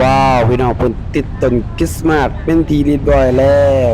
ว้าวพี่น้องเพิ่นติดต้นคริสต์มาสเป็นทีเรียบร้อยแล้ว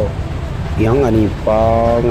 เสียงอันนี้ปอ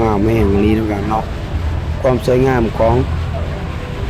งามแห่งลีนำกันเนาะความสวยงามของ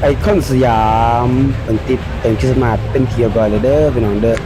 ไอคอนสยามเพิ่นติดต้นคริสต์มาสเป็นทีเรียบร้อยแล้วเด้อพี่น้องเด้อ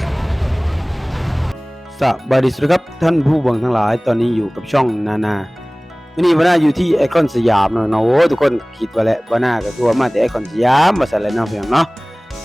สบายดีสุดครับท่านผู้บังทั้งหลายตอนนี้อยู่กับช่องนานาวันนี้วานาอยู่ที่ไอคอนสยามเนาะเนาะโอ้ทุกคนคิดว่าแหละวานาก็คือว่ามาแต่ไอคอนสยามมาสั่นแล้วเนาะพี่น้องเนาะ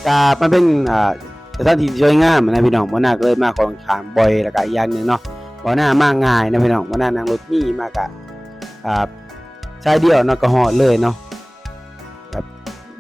ก็มันเป็นอ่า สถานที่ที่สวยงามนะพี่น้องบ่น่าก็เลยมาของขามบ่อยแล้วก็อีกอย่างหนึงเนาะบ่น่ามาง่ายนะพี่น้องบ่น่านั่งรถนี่มากะอ่าชายเดียวเนาะก็ฮอดเลยเนาะแบบ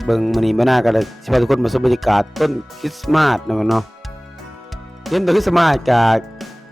เบิ่งมื้อนี้บ่น่าก็เลยสิพาทุกคนมาชมบรรยากาศต้นคริสต์มาสเนาะเนาะเห็นต้นคริสต์มาสก็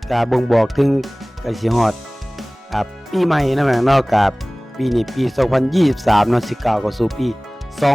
ก็บ่งบอกถึงกล้สิฮอดอ่าปีใหม่นะแม่งเนาะกับปีนี้ปี 2023เนาะสิก้าวเข้าสู่ปี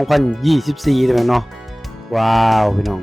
2024นะแม่งเนาะว้าวพี่น้อง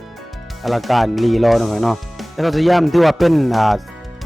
อลังการรีรอหน่อยเนาะแล้วก็สยามที่ว่าเป็นอ่า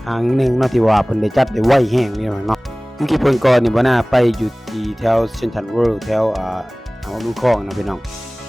หางหนึ่งเนาะที่ว่าเพิ่นได้จัดได้ไวแห้งนี่หน่อยเนาะเมื่อกี้เพิ่นก่อนนี่บ่น่าไปอยู่ที่แถวเซนทรัลเวิลด์แถวอ่าหางลุงคองนะพี่น้อง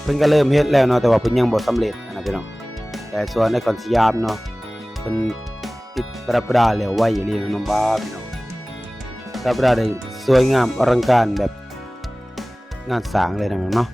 เพิ่นก็เริ่มเฮ็ดแล้วเนาะแต่ว่าเพิ่นยังบ่สำเร็จนะพี่น้องแต่ส่วนในคอนสยามเนาะเพิ่นติดประดับปราแล้วไว้อยู่นี้เนาะน้องบ้าพี่น้องประดับปราได้สวยงามอลังการแบบงานสร้างเลยนะเนาะ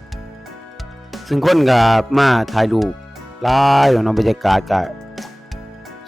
ซึ่งคนก็มาถ่ายรูป ลายเนาะบรรยากาศก็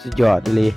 สุดยอดเลย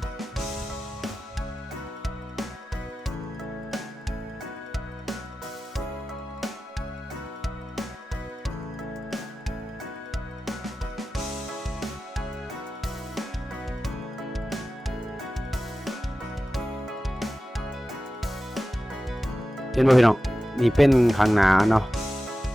เห็นบ่พี่น้องนี่เป็นข้างหน้าเนาะ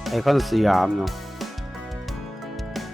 ไอคอนสยามเนาะ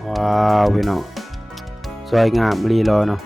ว้าวพี่น้องสวยงามรีรอเนาะ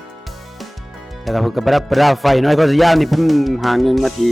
แล้วก็เพิ่นก็ประดับประดาไฟนาะไอคอนสยามนี่เพิ่นหางหนึงนาที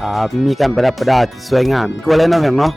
อ่ามีการประดับประดาที่สวยงามก็แล้วเนาะพี่น้องเนาะ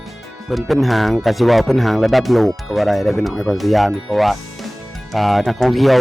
เพิ่นเป็นหางก็สิวาเป็นหางระดับโลกก็ว่าได้ได้พี่น้องไอคอนสยามนี่เพราะว่าอ่านักท่องเที่ยว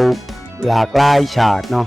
หลากหลายชาติเนาะ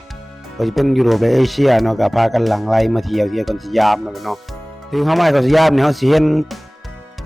ก็จะเป็นยุโรปและเอเชียเนาะก็พากันหลั่งไหลมาเที่ยวที่ไอคอนสยามเนาะพี่น้องถึงเข้ามากับสยามเนี่ยเขาสิเห็น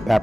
แบบ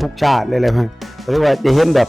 ทุกชาติเลยเลยมันเรียกว่าได้เห็นแบบ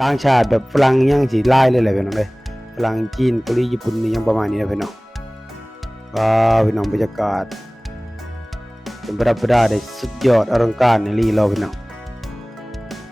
ต่างชาติแบบฝรั่งยังสีไล่เลยเลยพี่น้องเลยฝรั่งจีนเกาหลีญี่ปุ่นนี่ยังประมาณนี้นะพี่น้องว้าวพี่น้องบรรยากาศเป็นประดับประดาได้สุดยอดอลังการในรีเราพี่น้อง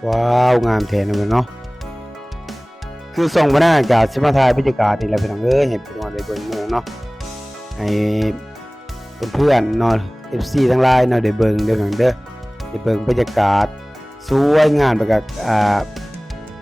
ว้าวงามแท้นะพี่น้องเนาะคือส่งมาหน้าจากสิมาทายบรรยากาศนี่แหละพี่น้องเอ้ยเห็นเป็นวันได้เบิ่งเนาะเนาะให้เพื่อนๆเนเอน FC ทั้งหลายเนาะได้เบิ่งเด้อพี่น้องเด้อได้เบิ่งบรรยากาศสวยงามไปกับอ่า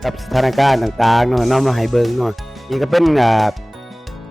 กับสถานการณ์ต่างๆเนาะเนาะมาให้เบิ่งเนาะนี่ก็เป็นอ่า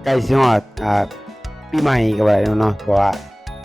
ใกล้สิฮอดอ่าปีใหม่ก็ว่าได้เนาะเพราะว่า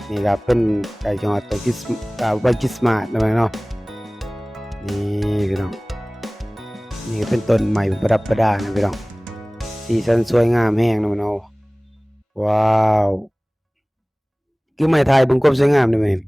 นี่ก็เป็นใกล้สิฮอดตัวคริสต์อ่าวันคริสต์มาสเนาะเนาะนี่พี่น้องนี่ก็เป็นต้นใหม่ประดับประดานะพี่น้องสีสันสวยงามแฮงเนาะเนาะว้าวคือไม้ไทยบึงความสวยงามนี่แม่น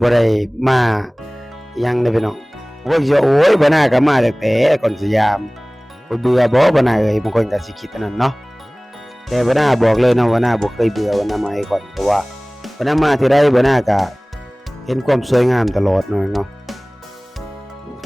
บ่ได้มายังเด้พี่น้อง โอ้ยสิว่าโอ้ยบ่น่าก็มาแต่แต่ก่อนสยามเบื่อบ่บ่น่าเอ้ยบางคนก็สิคิดอันนั้นเนาะแต่บ่น่าบอกเลยเนาะว่านาบ่เคยเบื่อว่านามาให้ก่อนเพราะว่าบ่น่ามาที่ใดบ่น่าก็เห็นความสวยงามตลอดเนาะเนาะ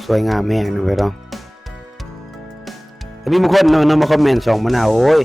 สวยงามแม่งเนาะพี่น้องแต่มีบางคนเนาะนาะมาคอมเมนต์สองบ่น่าโอ้ย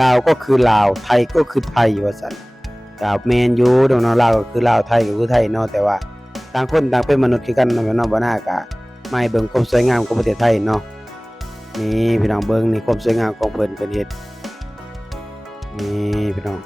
ลาวก็คือลาวไทยก็คือไทยว่าซั่นกับแมนยูเนาะลาวก็คือลาวไทยก็คือไทยเนาะแต่ว่าต่างคนต่างเป็นมนุษย์คือกันเนาะแม่นเนาะบ่น่ากะ ไม่เบิ่งความสวยงามของประเทศไทยเนาะนี่พี่น้องเบิ่งนี่ความสวยงามของเพิ่นเพิ่นเฮ็ดนี่พี่น้อง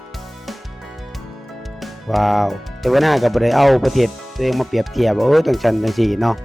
ว้าวแต่ว่าน่าก็บ่ได้เอาประเทศตัวเองมาเปรียบเทียบว่าเออจังซั่นจังซี่เนาะ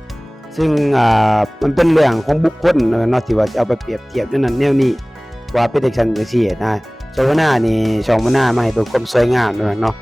ซึ่งอ่ามันเป็นเรื่องของบุคคลเนาะที่ว่าจะเอาไปเปรียบเทียบนั่นนั่นแนวนี้ว่าเป็นจังซั่นจังซี่นะโซวนานี่ช่องวนามาให้เบิ่งความสวยงามเนาะเนาะ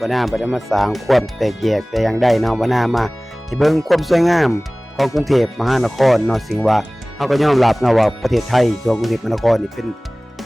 วนาบ่ได้มาสร้างความแตกแยกแต่ย่างใดเนาะวนามาให้เบิ่งความสวยงาม ของกรุงเทพมหานครเนาะสิ่งว่าเฮาก็ยอมรับนะว่าประเทศไทยตัวกรุงเทพมหานครนี่เป็น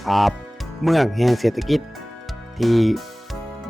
อ่าเมืองแห่งเศรษฐกิจที่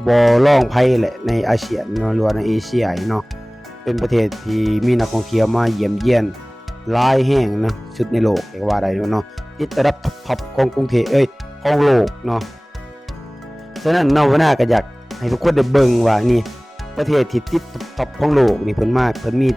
บ่รองไผแหละในอาเซียนเนาะรว่าในเอเชียเนาะเป็นประเทศที่มีนักท่องเที่ยวมาเยี่ยมเยียนหลายแห่งนะสุดในโลกก็ว่าได้เนาะติดอันดับท็อปของกรุงเทพเอ้ยของโลกเนาะฉะนั้นเนาวนาก็อยากให้ทุกคนได้เบิ่งว่านี่ประเทศที่ติดท็อปของโลกนี่เพิ่นมากเพิ่นมี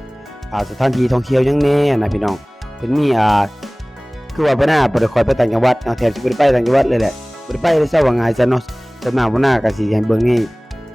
อ่าสถานที่ท่องเที่ยวยังแน่นะพี่น้องเพิ่นมีอ่าคือว่าบ่หน้าบ่ได้คอยไปต่างจังหวัดเนาแถมสิบ่ได้ไปต่างจังหวัดเลยแหละบ่ได้ไปได้ซะว่าง่ายซะเนาะส่วนมากบ่หน้าก็สิให้เบิ่งนี่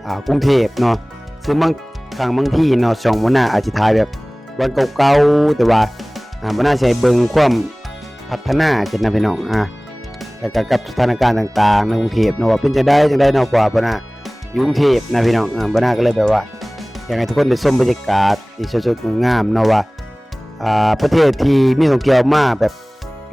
อ่ากรุงเทพเนาะซึ่งบางครั้งบางที่เนาะช่องบ่หน้าอาจสิถ่ายแบบวันเก่าๆแต่ว่าอ่าบ่หน้าให้เบิ่งความพัฒนาจังนะพี่น้องอ่าแล้วก็กับสถานการณ์ต่างๆในกรุงเทพเนาะว่าเป็นจังได๋จังได๋เนาะกว่าบ่หน้าอยู่กรุงเทพนะพี่น้องอ่าบ่หน้าก็เลยแบบว่า อยากให้ทุกคนได้ชมบรรยากาศที่สดๆงามเนาะว่าประเทศที่มีท่องเที่ยวมาแบบ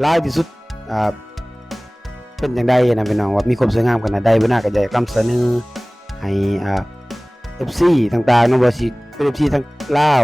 หลายที่สุดเป็นจังไดนะพี่น้องว่ามีความสวยงามขนาดใดบ่น่าก็อยากำเสนอให้อ่า FC ต่างๆเนาะว่าสิเป็น FC ทั้งลาว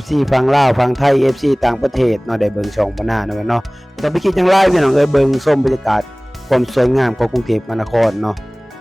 FC ฝั่งลาวฝั่งไทย FC ต่างประเทศเนาะได้เบิ่งช่องบ่น่าเนาะเนาะแต่ไปคิดจังไรพี่น้องเอ้ยเบิ่งชมบรรยากาศความสวยงามของกรุงเทพมหานครเนาะ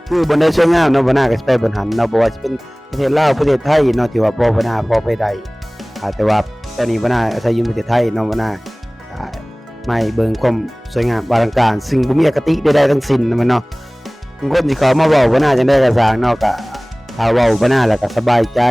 คือบนได้สวยงามเนาะบ่น่าก็สิไปบนหันเนาะบ่ว่าสิเป็น ประเทศลาวประเทศไทยเนาะที่ว่าพอพนาพอไปได้อ่าแต่ว่าตอนนี้พนาอาศัยอยู่ประเทศไทยเนาะพนาไม่เบิ่งความสวยงามอลังการ ซึ่งบ่มีอคติใดๆทั้งสิ้นนะมันเนาะงคนที่เขามาว้าพนาจังได้ก็สางเนาะก็ถ้าเว้าพนาแล้วก็สบายใจ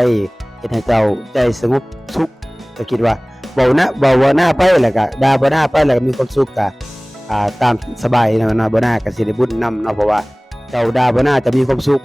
เฮ็ดให้เจ้าใจสงบสุขก็คิดว่าเว้านะเว้าว่าหน้าไปแล้วก็ด่าบ่หน้าไปแล้วก็มีความสุขก็อ่าตามสบายเนาะเนาะบ่หน้าก็สิได้บุญนํเนาะเพราะว่าเจ้าด่าบ่หน้าจะมีความสุข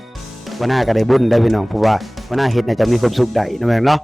วันหน้าก็ได้บุญได้พี่น้องเพราะว่าวันหน้าเฮ็ดน่าจะมีความสุขได้นะแม่นเนาะ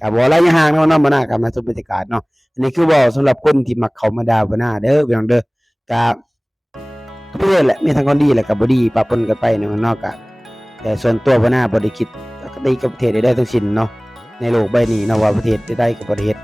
ก็บ่ระยะห่างเนาะเนาะวันหน้าก็มาชมบรรยากาศเนาะอันนี้คือเว้าสำหรับคนที่มักเข้ามาดาวันหน้าเด้อพี่น้องเด้อก็ทุกเรื่องแหละมีทั้งคนดีและก็บ่ดีปะปนกันไปเนาะเนาะก็แต่ส่วนตัววันหน้าบ่ได้คิดก็ได้กับประเทศใดๆทั้งสิ้นเนาะในโลกใบนี้เนาะว่าประเทศใดๆกับประเทศ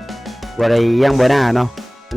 บ่ได้ยังบ่หน้าเนาะ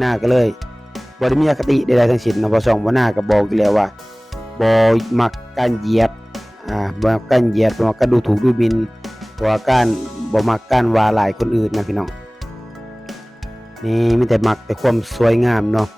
หน้าก็เลยบ่ได้มีอคติใดๆทั้งสิ้นเนาะพราะสองบ่หน้าก็บอกอยู่แล้วว่าบ่มักการเหยียด อ่าบ่มักการเหยียดบ่มักการดูถูกดูหมินบ่ว่าการบ่มักการว่าหลายคนอื่นนะพี่น้องนี่มีแต่มักแต่ความสวยงามเนาะ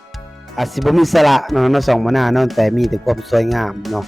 อาจสิบ่มีสระเนาะเนาะสองมาหน้าเนาะแต่มีแต่ความสวยงามเนาะ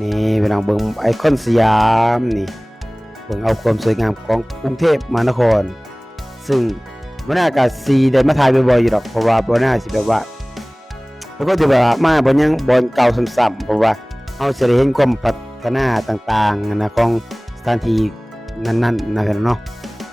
นี่พี่น้องเบิ่งไอคอนสยามนี่เบิ่งเอาความสวยงามของกรุงเทพมหานคร ซึ่งบ่น่าก็สิได้มาถ่ายบ่อยๆอยู่ดอกเพราะว่าบ่น่าสิแบบว่าแล้วก็สิแบบว่ามาบ่ยังบ่อนเก่าซ้ำๆเพราะว่า เราจะได้เห็นความพัฒนาต่างๆนะของสถานที่นั้นๆนะพี่น้องเนาะ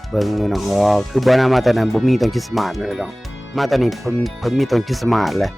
เบิ่งพี่น้องอ๋อคือบ่น่ามาตอนนั้นบ่มีตรงคริสต์มาสนะพี่น้องมาตอนนี้เพิ่นเพิ่นมีตรงคริสต์มาสเลย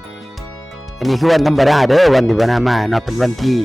อันนี้คือวันธรรมดาเด้อวันที่บ่น่ามาเนาะเป็นวันที่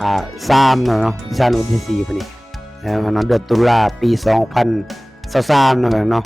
อ่า3เนาะเนาะที่3วันที่4พุ่นนี่แล้วเนาะเดือนตุลาปี 2023เนาะพี่น้องเนาะ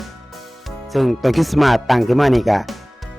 ซึ่งตรงคริสต์มาสตั้งขึ้นมานี่ก็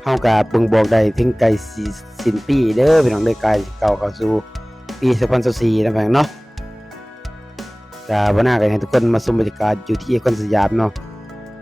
เฮาก็เบิ่งบอกได้ถึงไกลสิสิ้นปีเด้อพี่น้องเด้อไกลเก่าเข้าสู่ ปี2024นะแพงเนาะก็วันหน้าก็ให้ทุกคนมาชมบรรยากาศอยู่ที่คอนสยามเนาะ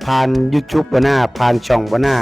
ผ่าน YouTube วันหน้าผ่านช่องวันหน้า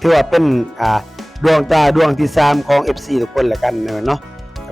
ถือว่าเป็นอ่าดวงตาดวงที่3ของ FC ทุกคนละกันเนาะ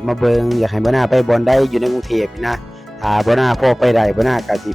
มาเบิงอยากให้บ่หน้าไปบอลได้อยู่ในกรุงเทพนะถ้าบ่หน้าพ่อไปได้บ่หน้าก็สิ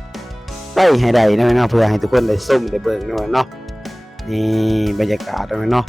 ไปให้ได้นะเนาะเพื่อให้ทุกคนได้ชมได้เบิงเนาะนี่บรรยากาศเนาะ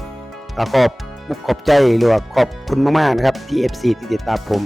ก็ขอบมุกขอบใจหรือว่าขอบคุณมากๆนะครับที่ FC ที่ติดตามผม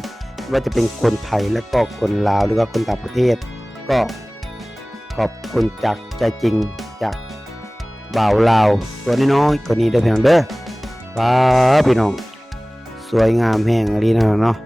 ว่าจะเป็นคนไทยและก็คนลาวหรือว่าคนต่างประเทศ ก็ขอบคุณจากใจจริงจากบ่าวลาวตัวน้อยๆคนนี้เด้อพี่น้องเด้อว้าพี่น้อง สวยงามแห้งอะไรนะเนาะ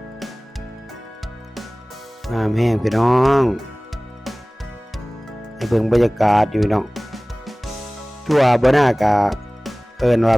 งามแห้งพี่น้องให้เบิ่งบรรยากาศอยู่พี่น้องทั่วบนหน้ากาเอินว่า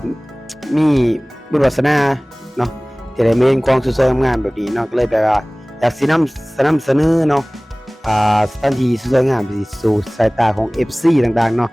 มีบุญวาสนาเนาะ จะได้มาเห็นของสวยๆงามแบบนี้เนาะก็เลยแบบว่าอยากสินำสนำเสนอเนาะอ่าสถานที่สวยๆงามไปสู่สายตาของ FC ต่างๆเนาะ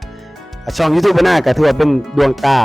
ช่อง YouTube บนาก็ถือว่าเป็นดวงตา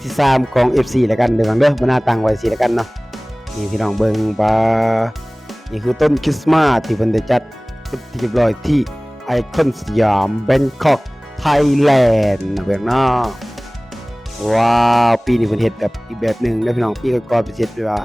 ที่สามของ FC แล้วกันเดี๋ยวเด้อบน้าตั้งไว้สิแล้วกันเนาะนี่พี่น้องเบิ่งว่านี่คือต้นคริสต์มาสที่เพิ่นได้จัดเป็นที่เรียบร้อยที่ไอคอนสยามแบงคอกไทยแลนด์นะเบิ่งเนาะ ว้าวปีนี้เพิ่นเฮ็ดแบบอีกแบบหนึ่งแล้พี่น้องปีก่อนๆเพิ่นเฮ็ดแบบว่า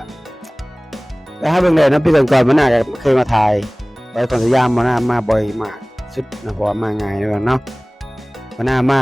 แต่ถ้าเบิ่งได้นะปีก่อนๆมันน่าจะเคยมาถ่ายไปคอนสยามมาน่ามาบ่อยมากสุดนะเพราะว่ามาง่ายเด้อเนาะมาน่ามา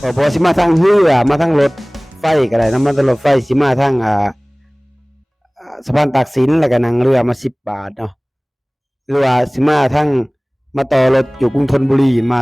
พอพอสิมาทางเรือมาทางรถไฟก็ได้นะมาทางรถไฟสิมาทางอ่าอ่าสะพานตากสินแล้วก็นั่งเรือมา10บาทเนาะหรือว่าสิมาทางมาต่อรถอยู่กรุงธนบุรีมา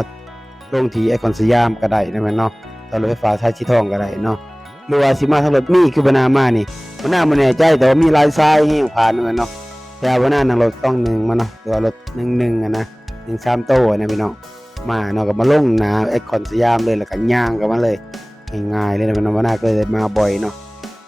ลงที่ไอคอนสยามก็ได้นะแม่นเนาะ ตอนรถไฟฟ้าสายสีทองก็ได้เนาะหรือว่าสิมาทางรถมีคือบนามานี่บนาบ่แน่ใจแต่ว่ามีลายทรายให้ผ่านนั่นเนาะแต่ว่าหน้านั่งรถต้องหนึ่งมาเนาะหรือว่ารถหนึ่งหนึ่งอะนะหนึ่งสามโต้นะพี่น้องมาเนาะก็มาลงนาไอคอนสยามเลยแล้วก็ย่างกันมาเลยง่ายๆเลยนะพี่น้องว่าหน้าก็เลยมาบ่อยเนาะ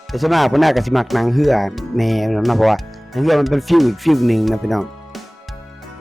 แต่ส่วนมากพนาก็สิมักนังเหือแน่พี่น้องเนาะเพราะว่านังเหือมันเป็นฟิลอีกฟิลหนึ่งนะพี่น้อง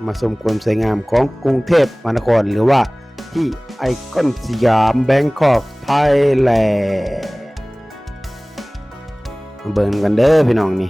มาชมความสวยงามของกรุงเทพมหานครหรือว่าที่ไอคอนสยามแบงคอก ไทยแลนด์มาเบิ่งกันเด้อพี่น้องนี่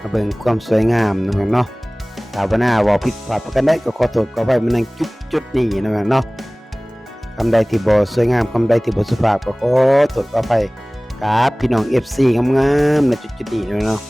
มาเบิ่งความสวยงามนะพี่น้องเนาะถ้าวหน้าว่าผิดพลาดประกันได้ก็ขอโทษขออภัยมันในจุดจุดนี้นะพี่น้องเนาะคำใดที่บ่สวยงามคำใดที่บ่สุภาพก็ขอโทษขออภัยกับพี่น้อง FC งามๆในจุดๆนี้เนาะ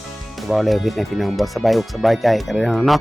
บ่เลยพิดในพี่น้องบ่สบายอกสบายใจกันเลยเนาะ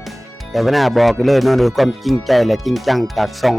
แต่ว่าหน้าบอกกันเลยเนาะด้วยความจริงใจและจริงจังจากช่อง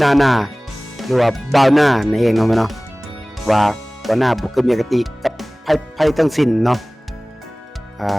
นานาหรือว่าบาวหน้านั่นเองเนาะแม่เนาะ ว่าบ่าวหน้าบ่เคยมีอคติกับไผไผทั้งสิ้นเนาะอ่า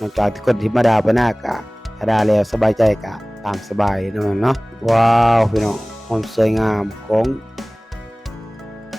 นอกจากที่คนที่มาด่าบ่าวหน้าก็ถ้าด่าแล้วสบายใจก็ตามสบายเนาะเนาะว้าวพี่น้องความสวยงามของ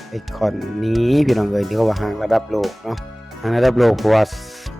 ไอคอนนี้พี่น้องเอ้ยที่เขาว่าห่างระดับโลกเนาะห่างระดับโลกเพราะว่า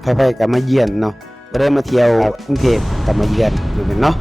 ไพ่ๆกับมาเยือนเนาะบ่ได้มาเที่ยวกรุงเทพกับมาเยือนอยู่เป็นเนาะ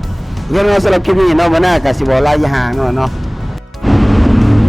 เยี่ยมเนาสำหรับคลิปนี้เนาะวันหน้าก็สิบ่ลายอยห่างเนาะเนาะ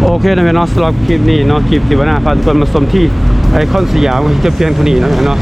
โอเคนะพี่น้องสำหรับคลิปนี้เนาะคลิปที่ว่าหน้าพาทุกคนมาชมที่ไอคอนสยามจะเพียงเท่านี้นะพี่น้อง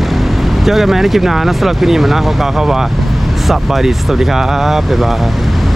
เจอกันใหม่ในคลิปหน้านะสำหรับคลิปนี้มันนะเขากล่าวเขาว่าสบายดีสวัสดีครับบ๊ายบาย